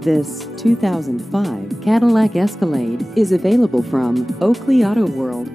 This 2005 Cadillac Escalade is available from Oakley Auto World.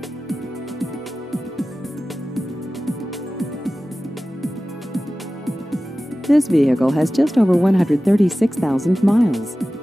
This vehicle has just over 136,000 miles.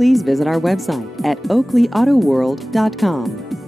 Please visit our website at oakleyautoworld.com.